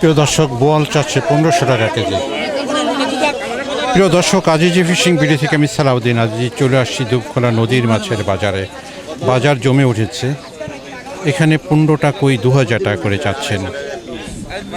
প্রিয় দর্শক, বোয়াল চাচ্ছে পনেরোশো টাকা কেজি। প্রিয় দর্শক, আজিজি ফিশিং বিডি থেকে আমি সালাউদ্দিন আজি চলে আসছি দুবখোলা নদীর মাছের বাজারে। বাজার জমে উঠেছে। এখানে পনেরোটা কই দু হাজার টাকা করে চাচ্ছেন।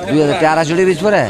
দুই হাজার টাকা, আড়াইশো বীজ পরে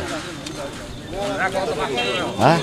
হ্যাঁ?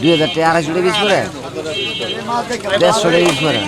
দুই হাজার টাকা, আড়াইশো পরে দেড়শো টাকা বীজ পরে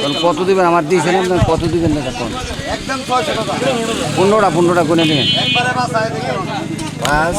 তখন কত দিবেন? আমার দিয়েছেন আপনার কত দিবেন না তখন পনেরোটা পনেরোটা কোনে দিবেন পাঁচ,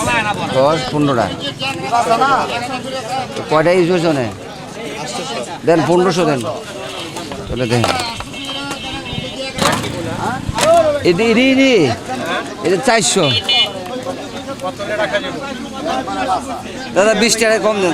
দশ, পনেরোটা। কয়টা ইউজ হয়েছে অনেক দেন, পনেরোশো দেন। তাহলে দেন। এদি এদি এদি এটা চারশো। দাদা, বিশ টাকা কম দেন।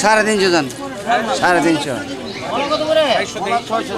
সাড়ে তিনশো দেন। সাড়ে তিনশো।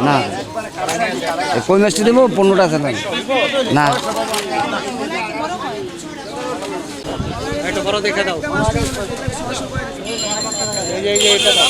না। এই কই মাছটি দেবো? পনেরোটা আছে না।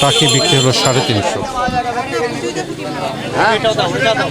টাকি বিক্রি হলো সাড়ে তিনশো। হ্যাঁ। এটা দাও এটা দাও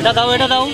এটা দাও এটা দাও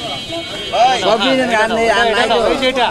সব নিয়ে আর নেই আর নাই এটা দাও এই যে এটা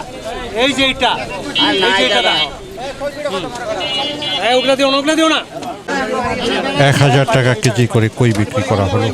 এই যে এটা দিও না ওগুলা দিও না। এক হাজার টাকা কেজি করে কই বিক্রি করা হলো?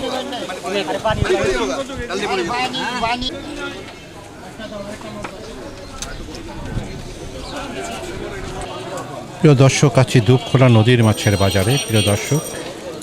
প্রিয় দর্শক, আছি দুপখোলা নদীর মাছের বাজারে। প্রিয় দর্শক,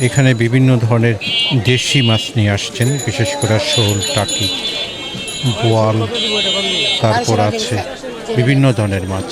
এখানে বিভিন্ন ধরনের দেশি মাছ নিয়ে আসছেন, বিশেষ করে শোল, টাকি, বোয়াল, তারপর আছে বিভিন্ন ধরনের মাছ।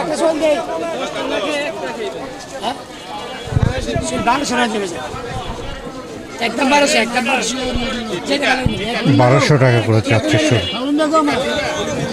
একটা দেই। হ্যাঁ? বারোশো টাকা দেবে একদম বারোশো একদম বারোশো। বারোশো টাকা করে শোল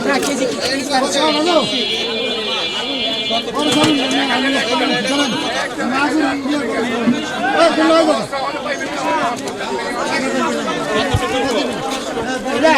না, কেজি কেজি বারোশো টাকা হলো। বারোশো নিবে, না, আমি না, জানেন, মাছ নিয়ে করব। এই, কোন লোক? এটা,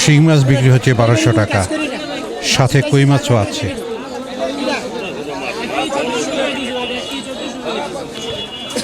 শিং মাছ বিক্রি হচ্ছে বারোশো টাকা। সাথে কই মাছও আছে।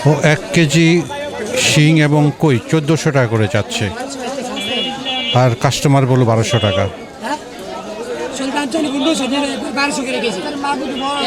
ও এক কেজি শিং এবং কই, চোদ্দোশো টাকা করে যাচ্ছে। আর কাস্টমার বলো বারোশো টাকা। হ্যাঁ সুলতান চলি বারোশো করে কেজি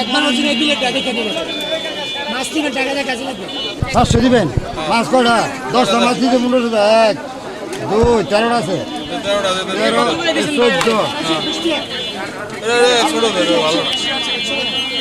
একবার ওজন এক বিলেট দেখে দেবেন মাছ থেকে টাকা দিয়ে কাজে লাগবে পাঁচশো দিবেন পাঁচ কটা দশটা মাছ দিতে পনেরোশো। এক দুই তেরোটা আছে তেরো চোদ্দ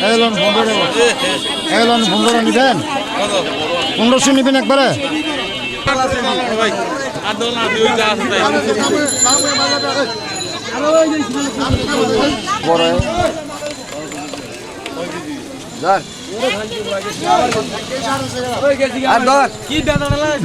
এলন পনেরো এলন পনেরো নিবেন পনেরোশো নিবেন একবারে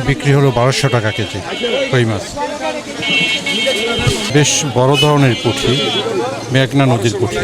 বিক্রি হলো বারোশো টাকা কেজি, কই মাছ? বেশ বড় ধরনের পুঁটি মেঘনা নদীর পুঁটি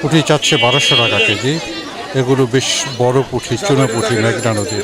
পুঁটি চাচ্ছে বারোশো টাকা কেজি। এগুলো বেশ বড় পুঁটি চুনো পুঁটি মেঘনা নদীর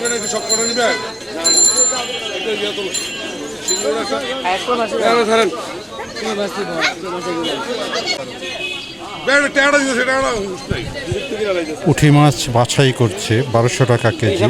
পুঁটি মাছ বাছাই করছে বারোশো টাকা কেজি।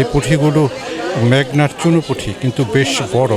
এই পুঁটিগুলো মেঘনার চুনো পুঁটি কিন্তু বেশ বড়।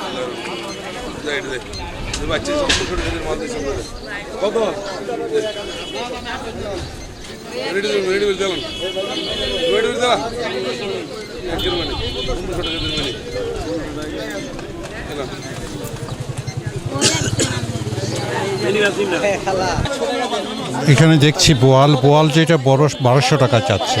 এখানে দেখছি বোয়াল। বোয়াল যেটা বড় বারোশো টাকা চাচ্ছে।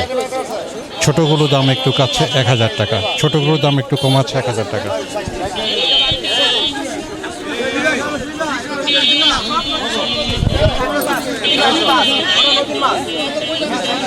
ছোটগুলো দাম একটু কাছে এক হাজার টাকা। ছোটগুলোর দাম একটু কমাচ্ছে এক হাজার টাকা।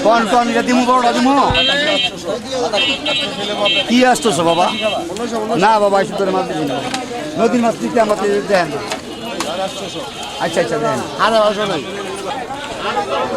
কন কন এটা দিমু বড়টা দিমু? কি আসতেছো বাবা? না বাবা এসব তোর মাছ দিবি না। নদীর মাছ দিতে আমাকে দেন আচ্ছা আচ্ছা দেন। আরে অবশ্য নাই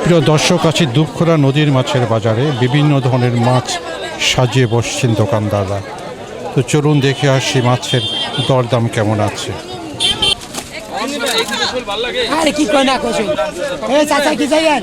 প্রিয় দর্শক আছি দুপখোলা নদীর মাছের বাজারে। বিভিন্ন ধরনের মাছ সাজিয়ে বসছেন দোকানদাররা। তো চলুন দেখে আসি মাছের দরদাম কেমন আছে। আরে কি কয় না কইছো এ চাচা কি চাইয়েন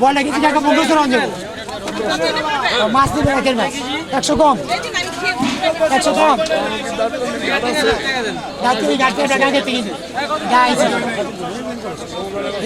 বল না, কিছু টাকা পনেরোশো রঞ্জ মাছ দিবে একের মাছ। একশো কম। একশো কম। রাত্রি গাড়ি টাকা খেতে কিন্তু। যাইছি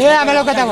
এ আমি লোক কথা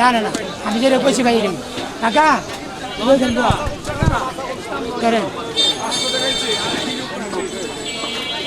না না না। আমি যেটা কইছি ভাই কাকা করেন।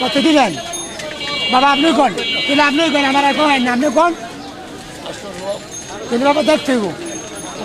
কত দিবেন বাবা আপনি কোন। কিন্তু আপনি কোন, আমার আর কোন না আপনি কোন। কিন্তু বাবা, দেখতে হইব।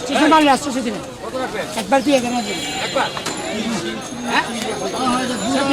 স্টেশন মারলে একবার দিয়ে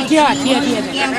কি হয় হয় হয়?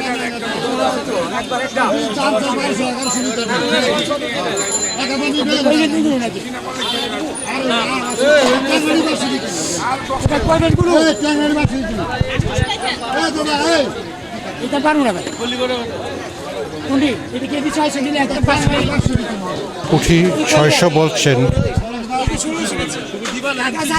গুলো এটা পারব না এটা কেজি ছয়শো নিলে একটা পাঁচশো পুঁঠি ছয়শো বলছেন।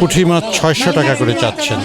পুঁঠি মাছ ছয়শো টাকা করে চাচ্ছেন।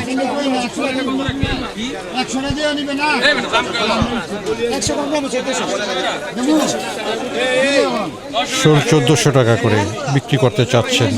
চোদ্দশো চোদ্দোশো টাকা করে বিক্রি করতে চাচ্ছেন।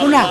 শোনা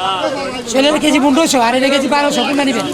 ছেলের কেজি পনেরোশো আর এটা কেজি বারোশো কোনটা নেবেন?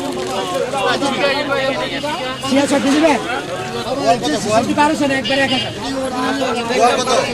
ছিয়াশো নেবেন? বারোশো না একবার এক হাজার?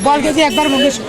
বল কেজি একবার পনেরোশো।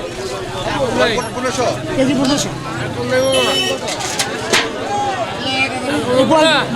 কেজি পনেরোশো।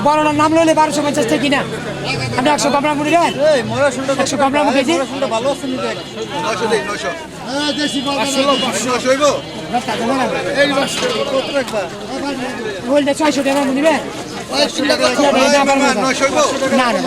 বড়টার নাম লইলে বারোশো পঞ্চাশ থেকে কিনা? আপনি একশো কমলা মুড়ি দেন একশো কমলা মুড়ি ছয়শো টাকা মুড়ি দেন না না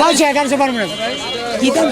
নয়শো এগারোশো পারব না। কি দাম।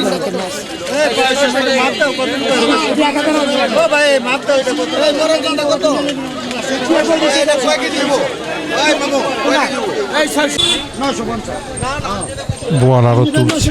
বোয়াল আরও তুলছে।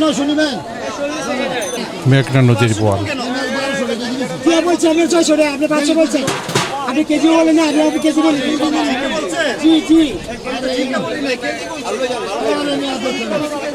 নশো নিবেন। মেঘনা নদীর আপনি বলছেন কেজি বলেন না আপনি আপনি কেজি বলেন জি জি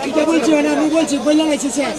এটা বলছি না আমি বলছি শেষ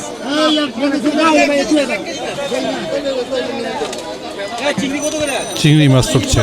চিংড়ি মাছ তুলছে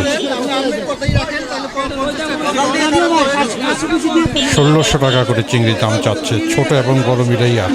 ষোলোশো টাকা করে চিংড়ির দাম চাচ্ছে ছোট এবং বড় মিলাইয়া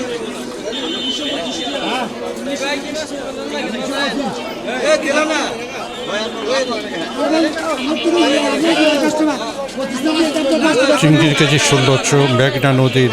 চিংড়ির কেজি ষোলোশো মেঘনা নদীর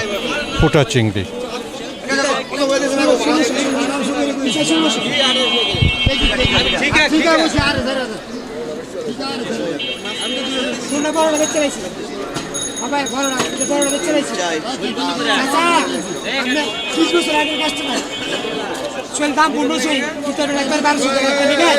ফোটা চিংড়ি। বছর আগের কাস্টমার চল দাম পনেরোশো ভিতরে একবার বারোশো টাকা একটা নেবেন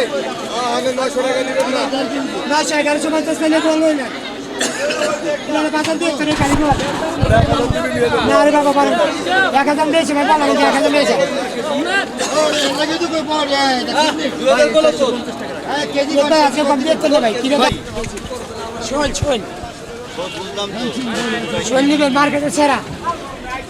নয়শো এগারোশো পঞ্চাশ পেলে বলব না।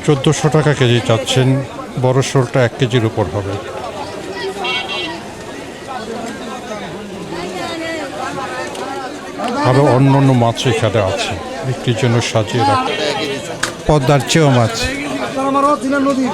চোদ্দোশো টাকা কেজি চাচ্ছেন। বড় শোলটা এক কেজির উপর হবে। আরও অন্য অন্য মাছ এখানে আছে। বিক্রির জন্য সাজিয়ে রাখা। পদ্মার চেয়েও মাছ। আমার নদী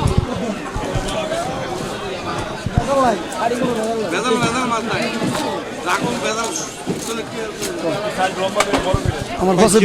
কাছে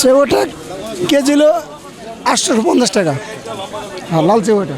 চেওটা কেজি আটশোশো পঞ্চাশ টাকা। হ্যাঁ লাল চেওটা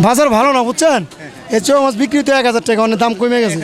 বাজার ভালো না বুঝছেন? এই চেও মাছ বিক্রি তো এক হাজার টাকা অনেক দাম কমে গেছে।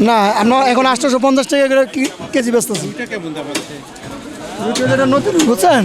না আমরা এখন আটশোশো পঞ্চাশ টাকা করে কি- কেজি বেচতেছি নতুন বুঝছেন?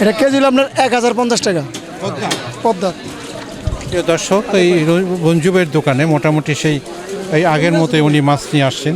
এটা কেজি হলো আপনার এক হাজার পঞ্চাশ টাকা। পদ্মা। প্রিয় দর্শক এই রঞ্জুবের দোকানে মোটামুটি সেই এই আগের মতোই উনি মাছ নিয়ে আসছেন।